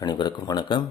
அனைவருக்கும் வணக்கம்.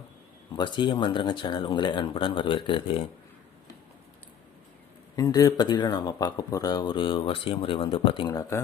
வசிய மந்திரங்க சேனல் உங்களை அன்புடன் வரவேற்கிறது. இன்றைய பதிவில் நாம் பார்க்க போகிற ஒரு வசிய முறை வந்து பார்த்திங்கனாக்கா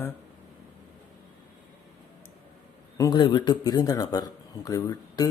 உங்களை விட்டு பிரிந்த நபர் உங்களை விட்டு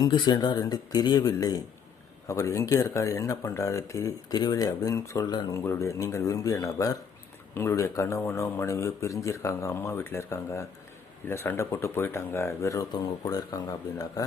எங்கு சென்றார் என்று தெரியவில்லை. அவர் எங்கே இருக்கார் என்ன பண்ணுறாரு தெரி தெரியவில்லை அப்படின்னு சொல்ல உங்களுடைய நீங்கள் விரும்பிய நபர் உங்களுடைய கணவனோ மனைவியோ பிரிஞ்சிருக்காங்க அம்மா வீட்டில் இருக்காங்க இல்லை சண்டை போட்டு போயிட்டாங்க வேற ஒருத்தவங்க கூட இருக்காங்க அப்படின்னாக்கா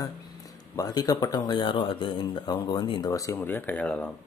பாதிக்கப்பட்டவங்க யாரோ அது இந்த அவங்க வந்து இந்த வசிய முறையை கையாளலாம்.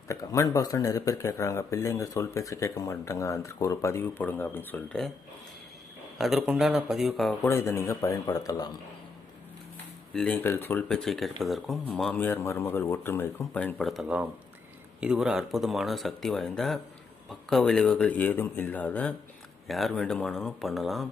இந்த கமெண்ட் பாக்ஸில் நிறைய பேர் கேட்குறாங்க பிள்ளைங்க சொல் பேச்சு கேட்க மாட்டாங்க அதற்கு ஒரு பதிவு போடுங்க அப்படின்னு சொல்லிட்டு அதற்குண்டான பதிவுக்காக கூட இதை நீங்கள் பயன்படுத்தலாம். பிள்ளைகள் சொல் பேச்சை கேட்பதற்கும் மாமியார் மருமகள் ஒற்றுமைக்கும் பயன்படுத்தலாம். இது ஒரு அற்புதமான சக்தி வாய்ந்த பக்க விளைவுகள் ஏதும் இல்லாத யார் வேண்டுமானாலும் பண்ணலாம்.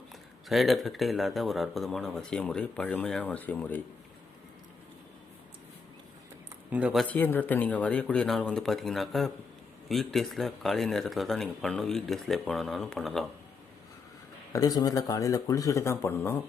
சைடு எஃபெக்டே இல்லாத ஒரு அற்புதமான வசிய முறை பழமையான வசிய முறை இந்த வசியந்திரத்தை நீங்கள் வரையக்கூடிய நாள் வந்து பார்த்தீங்கன்னாக்கா வீக் டேஸில் காலை நேரத்தில் தான் நீங்கள் பண்ணணும். வீக் டேஸில் போனனாலும் பண்ணலாம். அதே சமயத்தில் காலையில் குளிச்சுட்டு தான் பண்ணணும்.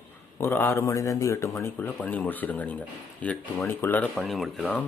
ஒரு ஆறு மணிலேருந்து எட்டு மணிக்குள்ளே பண்ணி முடிச்சிடுங்க நீங்கள் எட்டு மணிக்குள்ளார பண்ணி முடிக்கலாம்.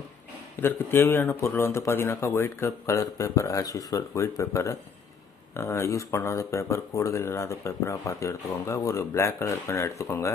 இதற்கு தேவையான பொருள் வந்து பார்த்தீங்கன்னாக்கா white cup colour paper as usual white பேப்பரை யூஸ் பண்ணாத பேப்பர் கோடுகள் இல்லாத பேப்பராக பார்த்து எடுத்துக்கோங்க. ஒரு பிளாக் கலர் பென் எடுத்துக்கோங்க.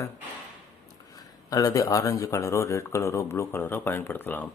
அல்லது ஆரஞ்சு கலரோ ரெட் கலரோ ப்ளூ கலரோ பயன்படுத்தலாம்.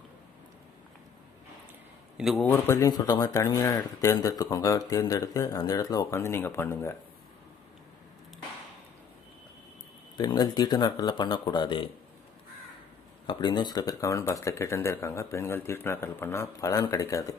இது ஒவ்வொரு பதிலையும் சொல்கிற மாதிரி தனிமையான இடத்த தேர்ந்தெடுத்துக்கோங்க. தேர்ந்தெடுத்து அந்த இடத்துல உட்காந்து நீங்கள் பண்ணுங்கள் பெண்கள் தீட்டு நாட்களில் பண்ணக்கூடாது. அப்படின்னு சில பேர் கமெண்ட் பாக்ஸில் கேட்டுட்டே இருக்காங்க. பெண்கள் தீட்டு நாட்கள் பண்ணால் பலன் கிடைக்காது.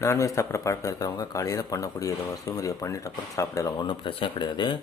நான்வெஜ் சாப்பிட்ற பழக்கம் இருக்கிறவங்க காலையில் பண்ணக்கூடிய இதை வசூமுறையை பண்ணிட்டு அப்புறம் சாப்பிடலாம். ஒன்றும் பிரச்சனை கிடையாது.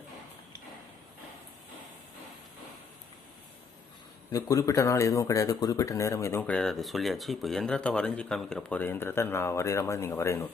இது குறிப்பிட்ட நாள் எதுவும் கிடையாது. குறிப்பிட்ட நேரம் எதுவும் கிடையாது. அது சொல்லியாச்சு. இப்போ எந்திரத்தை வரைஞ்சி காமிக்கிற போகிற எந்திரத்தை நான் வரைகிற மாதிரி நீங்கள் வரையணும்.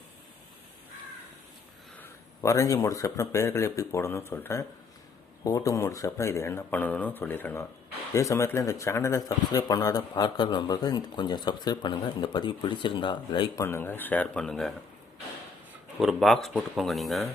வரைஞ்சி முடிச்ச அப்புறம் பெயர்கள் எப்படி போடணும்னு சொல்கிறேன் போட்டு முடிச்சப்பறம் இது என்ன பண்ணணும்னு சொல்லிடுறேன் நான். அதே சமயத்தில் இந்த சேனலை சப்ஸ்கிரைப் பண்ணாத பார்க்காத நம்பர்கள் கொஞ்சம் சப்ஸ்கிரைப் பண்ணுங்கள் இந்த பதிவு பிடிச்சிருந்தா லைக் பண்ணுங்கள் ஷேர் பண்ணுங்கள் ஒரு பாக்ஸ் போட்டுக்கோங்க நீங்கள்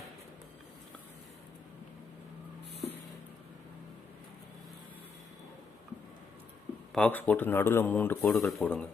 பாக்ஸ் போட்டு நடுவில் மூன்று கோடுகள் போடுங்க.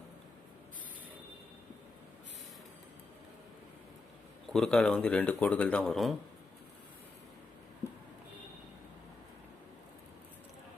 குறுக்கால வந்து ரெண்டு கோடுகள் தான் வரும்.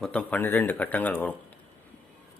மொத்தம் பன்னிரெண்டு கட்டங்கள் வரும்.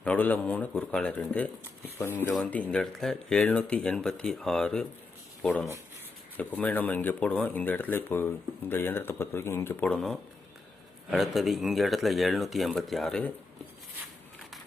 நடுவில் மூணு குறுக்கால ரெண்டு. இப்போ நீங்கள் வந்து இந்த இடத்துல எழுநூற்றி எண்பத்தி ஆறு போடணும். எப்போவுமே நம்ம இங்கே போடுவோம். இந்த இடத்துல இப்போ இந்த இயந்திரத்தை பொறுத்த வரைக்கும் இங்கே போடணும். அடுத்தது இங்கே இடத்துல எழுநூற்றி எண்பத்தி ஆறு.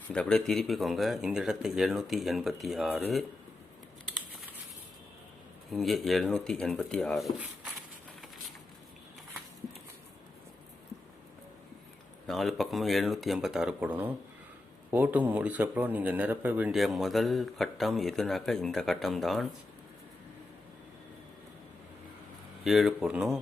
இதை அப்படியே திருப்பிக்கோங்க. இந்த இடத்துல எழுநூற்றி எண்பத்தி ஆறு. இங்கே எழுநூற்றி எண்பத்தி ஆறு. நாலு பக்கமும் எழுநூற்றி எண்பத்தாறு போடணும். போட்டு முடிச்சப்பறம் நீங்கள் நிரப்ப வேண்டிய முதல் கட்டம் எதுனாக்கா இந்த கட்டம் தான் ஏழு போடணும்.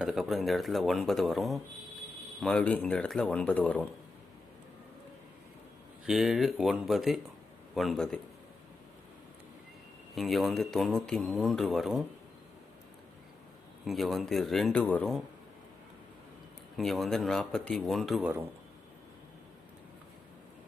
அதுக்கப்புறம் இந்த இடத்துல ஒன்பது வரும். மறுபடியும் இந்த இடத்துல ஒன்பது வரும். ஏழு ஒன்பது ஒன்பது. இங்கே வந்து தொண்ணூற்றி மூன்று வரும். இங்கே வந்து ரெண்டு வரும். இங்கே வந்து நாற்பத்தி ஒன்று வரும்.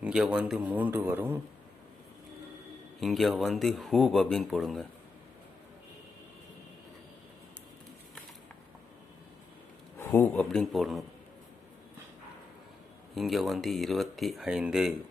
இங்கே வந்து மூன்று வரும். இங்கே வந்து ஹூப் அப்படின்னு போடுங்க. ஹூ அப்படின்னு போடணும். இங்கே வந்து இருபத்தி ஐந்து.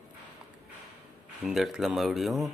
இந்த இடத்துல மறுபடியும்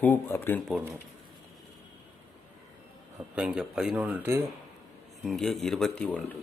ஹூப் அப்படின்னு போடணும். அப்போ இங்கே பதினொன்று இங்கே இருபத்தி ஒன்று.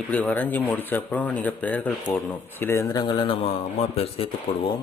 இப்படி வரைஞ்சி முடித்த அப்புறம் நீங்கள் பெயர்கள் போடணும். சில எந்திரங்களில் நம்ம அம்மா பேர் சேர்த்து போடுவோம்.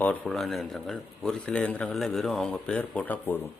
பவர்ஃபுல்லான எந்திரங்கள் ஒரு சில எந்திரங்களில் வெறும் அவங்க பேர் போட்டால் போதும்.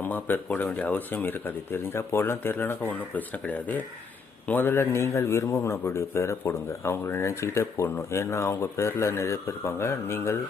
அம்மா பேர் போட வேண்டிய அவசியம் இருக்காது. தெரிஞ்சால் போடலாம் தெரிலனாக்கா ஒன்றும் பிரச்சனை கிடையாது. முதல்ல நீங்கள் விரும்பும் நபருடைய பேரை போடுங்க. அவங்கள நினச்சிக்கிட்டே போடணும். ஏன்னா அவங்க பேரில் நிறைய பேர் இருப்பாங்க. நீங்கள்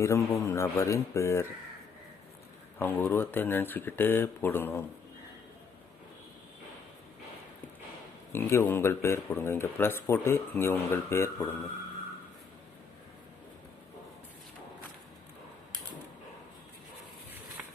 விரும்பும் நபரின் பெயர் அவங்க உருவத்தை நினச்சிக்கிட்டே போடணும். இங்கே உங்கள் பெயர் போடுங்க. இங்கே ப்ளஸ் போட்டு இங்கே உங்கள் பெயர் போடுங்க.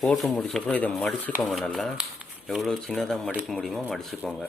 போட்டு முடிச்சப்பறம் இதை மடிச்சுக்கோங்க நல்லா. எவ்வளோ சின்னதாக மடிக்க முடியுமோ மடிச்சுக்கோங்க.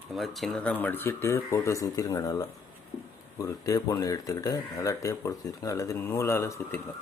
இந்த மாதிரி சின்னதாக மடித்து டேப் போட்டு சுற்றிடுங்க நல்லா. ஒரு டேப் ஒன்று எடுத்துக்கிட்டு நல்லா டேப் போட்டு சுற்றிடுங்க அல்லது நூலால் சுற்றிடுங்க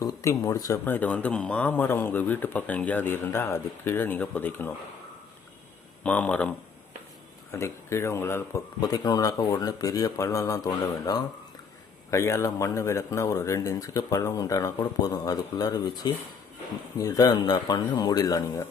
சுற்றி முடிச்சப்பறம் இதை வந்து மாமரம் உங்கள் வீட்டு பக்கம் எங்கேயாவது இருந்தால் அது கீழே நீங்கள் புதைக்கணும். மாமரம். அதுக்கு கீழே உங்களால் இப்போ புதைக்கணுன்னாக்கா உடனே பெரிய பள்ளம்லாம் தோண்ட வேண்டாம். கையால் மண் விளக்குனா ஒரு ரெண்டு இன்ச்சுக்கு பள்ளம் உண்டானா கூட போதும். அதுக்குள்ளார வச்சு இதுதான் இந்த பண்ணை மூடிடலாம் நீங்கள்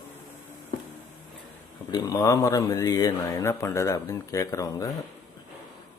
அப்படி மாமரம் இல்லையே நான் என்ன பண்ணுறது அப்படின்னு கேட்குறவங்க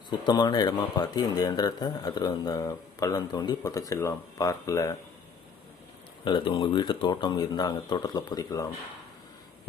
சுத்தமான இடமா பார்த்து இந்த எந்திரத்தை அதில் அந்த பள்ளம் தோண்டி புதைச்சிடலாம் பார்க்கில். அல்லது உங்கள் வீட்டு தோட்டம் இருந்தால் அங்கே தோட்டத்தில் புதைக்கலாம்.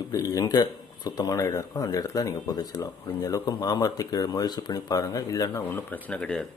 இப்படி எங்கே சுத்தமான இடம் இருக்கோ அந்த இடத்துல நீங்கள் புதைச்சிடலாம். முடிஞ்ச அளவுக்கு மாமரத்துக்கு முயற்சி பண்ணி பாருங்கள் இல்லைன்னா ஒன்றும் பிரச்சனை கிடையாது.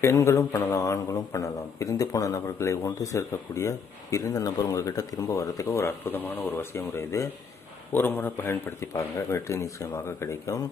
பெண்களும் பண்ணலாம் ஆண்களும் பண்ணலாம். பிரிந்து போன நபர்களை ஒன்று சேர்க்கக்கூடிய பிரிந்த நபர் உங்கள்கிட்ட திரும்ப வர்றதுக்கு ஒரு அற்புதமான ஒரு வசியமுறை இது. ஒரு முறை பயன்படுத்தி பாருங்கள் வெற்றி நிச்சயமாக கிடைக்கும்.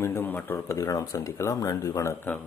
மீண்டும் மற்றொரு பதிவில் நாம் சந்திக்கலாம். நன்றி வணக்கம்.